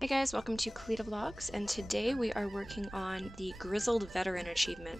Hey guys, welcome to Khalida Vlogs, and today we are working on the Grizzled Veteran Achievement,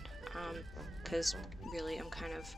because um, really I'm kind of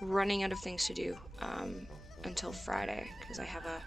running out of things to do um, until Friday, because I have a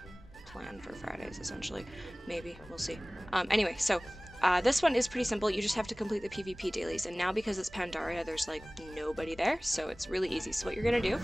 plan for Fridays, essentially. Maybe, we'll see. Um, anyway, so uh, this one is pretty simple, you just have to complete the PvP dailies, and now because it's Pandaria, there's like nobody there, so it's really easy. So what you're going to do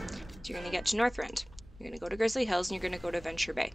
is you're going to get to Northrend. You're going to go to Grizzly Hills and you're going to go to Venture Bay.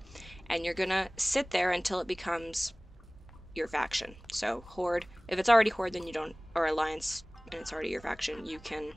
And you're going to sit there until it becomes your faction. So Horde, if it's already Horde then you don't, or Alliance and it's already your faction, you can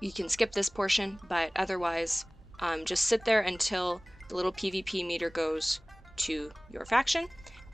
you can skip this portion, but otherwise um, just sit there until the little PvP meter goes to your faction,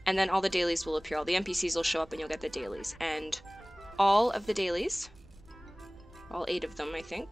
and then all the dailies will appear. All the NPCs will show up and you'll get the dailies. And all of the dailies, all eight of them I think,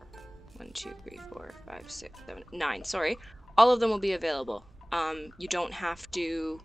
one, two, three, four, five, six, seven, nine, sorry. All of them will be available. Um, you don't have to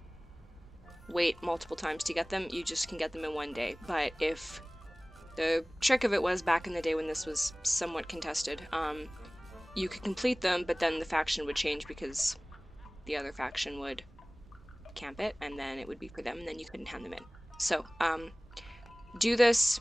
wait multiple times to get them, you just can get them in one day. But if the trick of it was back in the day when this was somewhat contested, um, you could complete them, but then the faction would change because the other faction would camp it, and then it would be for them, and then you couldn't hand them in. So, um, do this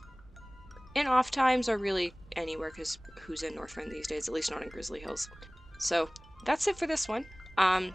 in off times or really anywhere because who's in Northrend these days, at least not in Grizzly Hills. So that's it for this one. Um,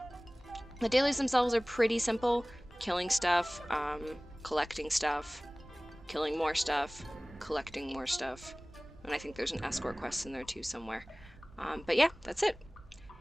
the dailies themselves are pretty simple. Killing stuff, um, collecting stuff, killing more stuff, collecting more stuff. And I think there's an escort quest in there too somewhere. Um, but yeah, that's it.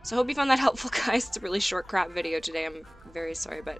So I hope you found that helpful, guys. It's a really short crap video today. I'm very sorry, but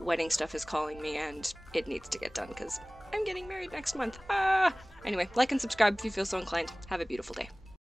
wedding stuff is calling me and it needs to get done because I'm getting married next month. Ah! Anyway, like and subscribe if you feel so inclined. Have a beautiful day.